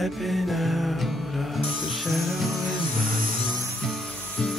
stepping out of the shadow in my room.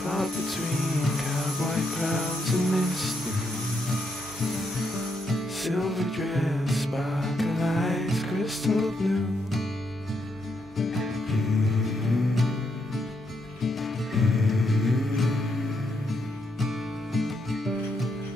Caught between cowboy clouds and mystery. Silver dress, sparkle eyes, crystal blue.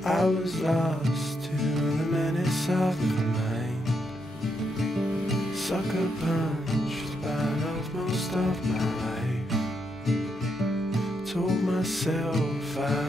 I was lost to the menace of the Sucker punched by love most of my life. Told myself I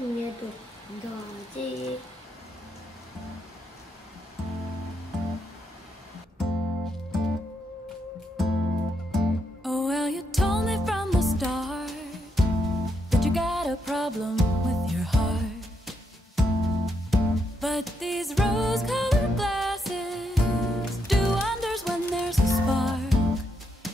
нету.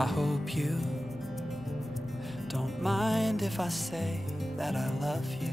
I hope you don't mind if I say that I love you.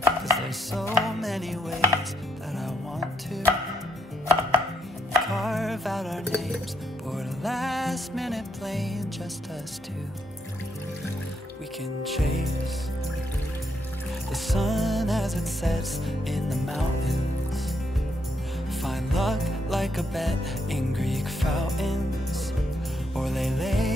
Cause there's so many ways that I want to carve out our names, board a last minute plane, just us two. We can chase the sun as it sets in the mountains. Find luck like a bet in Greek fountains.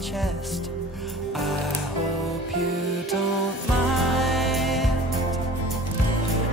Chest. I hope you don't mind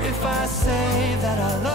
if I say that I love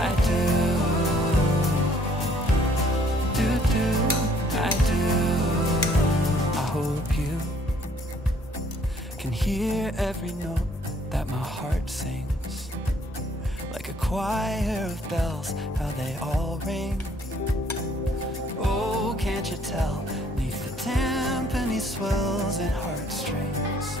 swells and heartstrings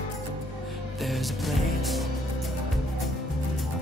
there's a place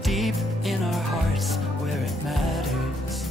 deep in our hearts where it matters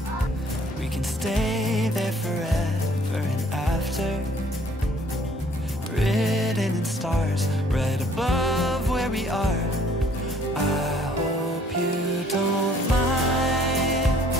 we can stay there forever and after. Written in stars, right above where we are. I hope you don't mind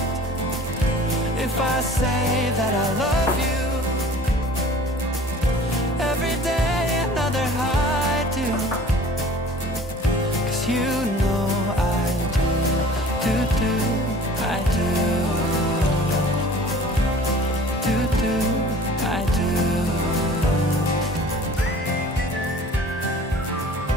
if I say that I love